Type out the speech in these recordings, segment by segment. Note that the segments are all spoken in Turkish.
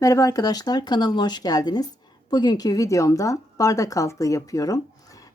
Merhaba arkadaşlar kanalıma hoş geldiniz. Bugünkü videomda bardak altlığı yapıyorum.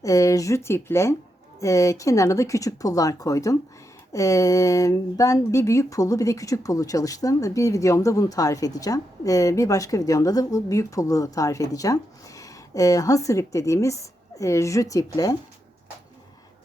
E, jüt iple e, kenarına da küçük pullar koydum. E, ben bir büyük pullu bir de küçük pullu çalıştım. Bir videomda bunu tarif edeceğim. E, bir başka videomda da bu büyük pullu tarif edeceğim. E, hasır ip dediğimiz e, jüt iple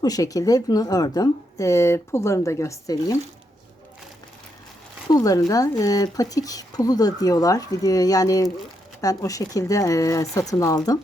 bu şekilde bunu ördüm. E, pullarını da göstereyim. Pullarında e, patik pulu da diyorlar. Yani ben o şekilde e, satın aldım.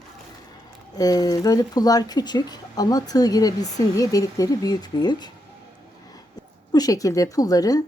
E, böyle pullar küçük ama tığ girebilsin diye delikleri büyük büyük. Bu şekilde pulları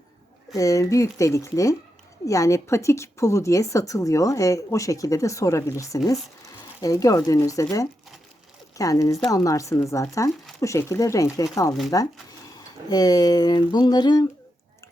e, büyük delikli yani patik pulu diye satılıyor. E, o şekilde de sorabilirsiniz. E, gördüğünüzde de kendiniz de anlarsınız zaten. Bu şekilde renk renk aldım ben. E, bunları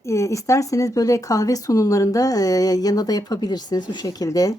e, isterseniz böyle kahve sunumlarında e, yana da yapabilirsiniz bu şekilde.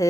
E,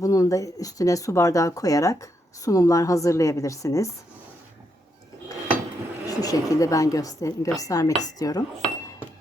bunun da üstüne su bardağı koyarak sunumlar hazırlayabilirsiniz. Şu şekilde ben göster göstermek istiyorum.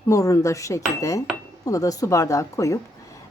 Morunu da şu şekilde. Buna da su bardağı koyup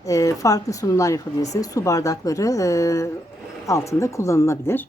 e, farklı sunumlar yapabilirsiniz. Su bardakları e, altında kullanılabilir.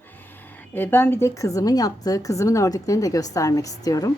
E, ben bir de kızımın yaptığı, kızımın ördüklerini de göstermek istiyorum.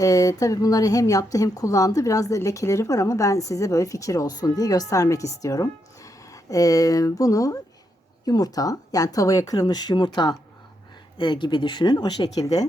Ee, tabii bunları hem yaptı hem kullandı. Biraz da lekeleri var ama ben size böyle fikir olsun diye göstermek istiyorum. Ee, bunu yumurta yani tavaya kırılmış yumurta e, gibi düşünün. O şekilde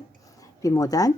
bir model.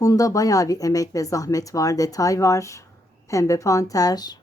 Bunda bayağı bir emek ve zahmet var, detay var. Pembe panter,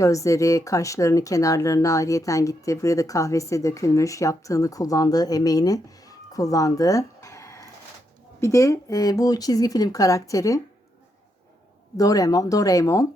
Gözleri, kaşlarını kenarlarına ayrıyeten gitti. Buraya da kahvesi dökülmüş. Yaptığını kullandığı, emeğini kullandığı. Bir de e, bu çizgi film karakteri Doraemon. Doraemon.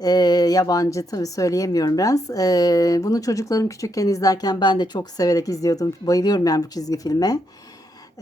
E, yabancı tabii söyleyemiyorum biraz. E, bunu çocuklarım küçükken izlerken ben de çok severek izliyordum. Bayılıyorum yani bu çizgi filme.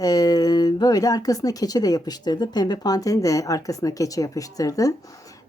E, böyle arkasına keçe de yapıştırdı. Pembe Panter'in de arkasına keçe yapıştırdı.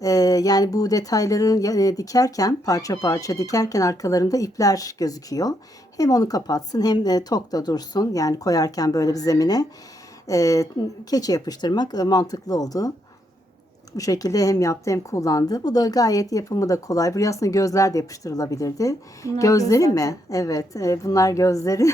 Ee, yani bu detayları e, dikerken parça parça dikerken arkalarında ipler gözüküyor. Hem onu kapatsın hem e, tok da dursun. Yani koyarken böyle bir zemine e, keçe yapıştırmak mantıklı oldu. Bu şekilde hem yaptı hem kullandı. Bu da gayet yapımı da kolay. Buraya aslında gözler de yapıştırılabilirdi. Bunlar gözleri gözler mi? Evet. bunlar gözleri.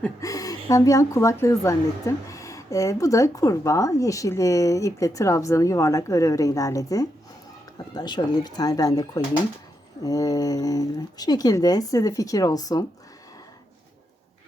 ben bir an kulakları zannettim. bu da kurbağa. Yeşil iple trabzanı yuvarlak öre öre ilerledi. Hatta şöyle bir tane ben de koyayım. Ee, bu şekilde size de fikir olsun.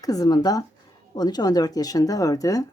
Kızımın da 13-14 yaşında ördü.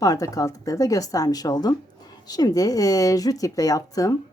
Bardak altlıkları da göstermiş oldum. Şimdi e, jüt iple yaptığım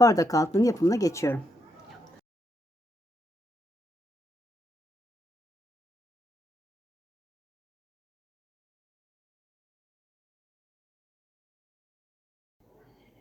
bardak altlığının yapımına geçiyorum.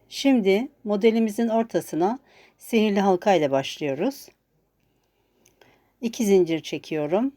Şimdi modelimizin ortasına sihirli halka ile başlıyoruz. 2 zincir çekiyorum.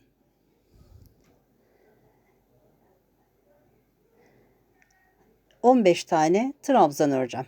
On beş tane trabzan öreceğim.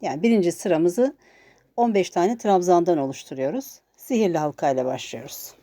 Yani birinci sıramızı 15 tane trabzandan oluşturuyoruz. Sihirli halka ile başlıyoruz.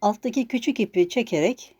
Alttaki küçük ipi çekerek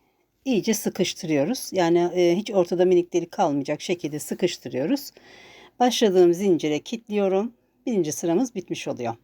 iyice sıkıştırıyoruz. Yani e, hiç ortada minik delik kalmayacak şekilde sıkıştırıyoruz. Başladığım zincire kilitliyorum. Birinci sıramız bitmiş oluyor.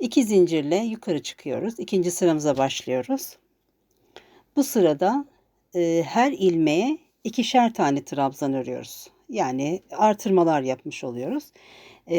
İki zincirle yukarı çıkıyoruz. İkinci sıramıza başlıyoruz. Bu sırada e, her ilmeğe ikişer tane trabzan örüyoruz. Yani artırmalar yapmış oluyoruz. E,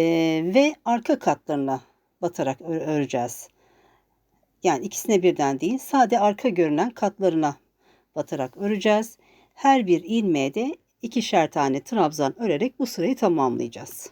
ve arka katlarına batarak öreceğiz Yani ikisine birden değil, sade arka görünen katlarına batarak öreceğiz. Her bir ilmeğe de ikişer tane trabzan örerek bu sırayı tamamlayacağız.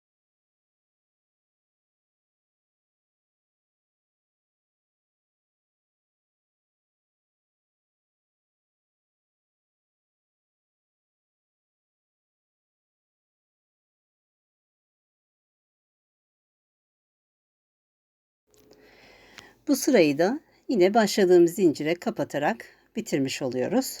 Bu sırayı da yine başladığımız zincire kapatarak bitirmiş oluyoruz.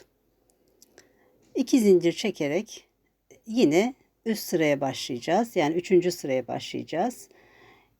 İki zincir çekerek yine üst sıraya başlayacağız. Yani üçüncü sıraya başlayacağız.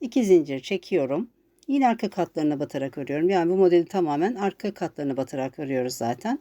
İki zincir çekiyorum. Yine arka katlarına batarak örüyorum. Yani bu modeli tamamen arka katlarına batarak örüyoruz zaten.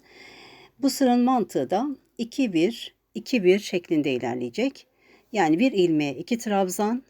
Bu sıranın mantığı da 2-1, 2-1 şeklinde ilerleyecek. Yani bir ilmeğe iki trabzan,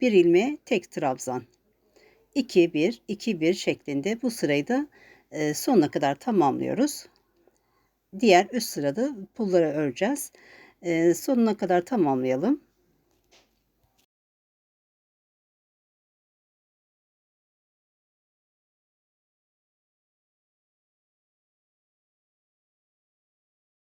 bir ilmeğe tek trabzan 2 1 2 1 şeklinde bu sırayı da e, sonuna kadar tamamlıyoruz. Diğer üst sırada pulları öreceğiz. E, sonuna kadar tamamlayalım.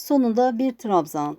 Sonunda bir trabzan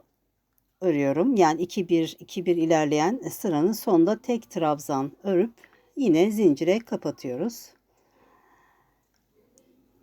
örüyorum. Yani 2 1 2 1 ilerleyen sıranın sonunda tek trabzan örüp yine zincire kapatıyoruz.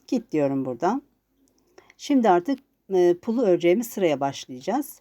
Kilitliyorum buradan. Şimdi artık e, pulu öreceğimiz sıraya başlayacağız.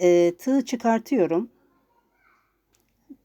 E, tığ çıkartıyorum.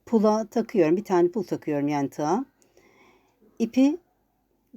Pula takıyorum. Bir tane pul takıyorum yani tığa. İpi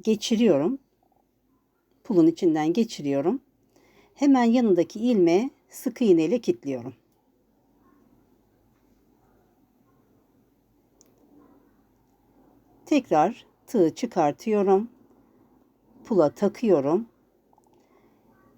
geçiriyorum. Pulun içinden geçiriyorum. Hemen yanındaki ilmeğe sık iğne ile kilitliyorum. Tekrar tığ çıkartıyorum. Pula takıyorum.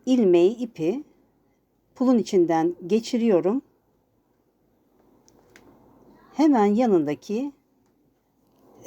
İlmeği ipi pulun içinden geçiriyorum. Hemen yanındaki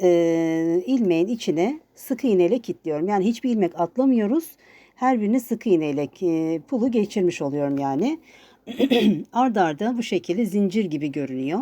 e, ilmeğin içine sık iğne ile kilitliyorum. Yani hiçbir ilmek atlamıyoruz. Her birini sık iğneyle pulu geçirmiş oluyorum yani. Ard arda bu şekilde zincir gibi görünüyor.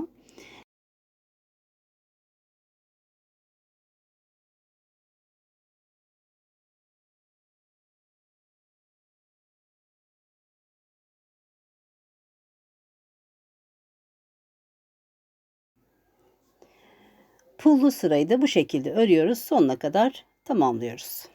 Pullu sırayı da bu şekilde örüyoruz. Sonuna kadar tamamlıyoruz.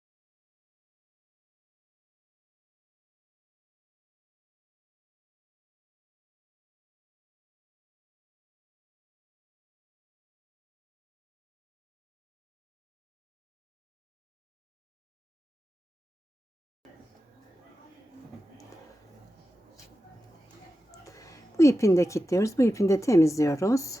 Bu ipini de kilitliyoruz. Bu ipini de temizliyoruz.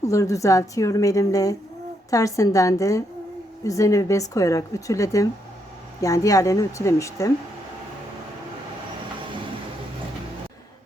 Pulları düzeltiyorum elimle. Tersinden de üzerine bir bez koyarak ütüledim. Yani diğerlerini ütülemiştim.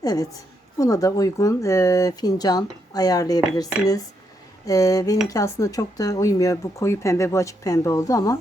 Evet. Buna da uygun e, fincan ayarlayabilirsiniz. E, benimki aslında çok da uymuyor. Bu koyu pembe, bu açık pembe oldu ama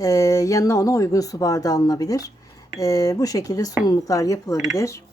e, yanına ona uygun su bardağı alınabilir. E, bu şekilde sunumluklar yapılabilir.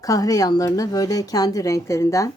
Kahve yanlarını böyle kendi renklerinden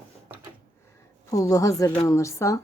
pullu hazırlanılırsa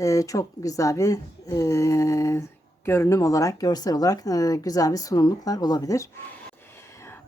e, çok güzel bir e, görünüm olarak, görsel olarak e, güzel bir sunumluklar olabilir.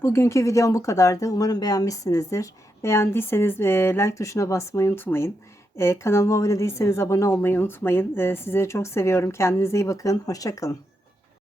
Bugünkü videom bu kadardı. Umarım beğenmişsinizdir. Beğendiyseniz e, like tuşuna basmayı unutmayın. E, kanalıma abone değilseniz abone olmayı unutmayın. E, sizleri çok seviyorum. Kendinize iyi bakın. Hoşçakalın.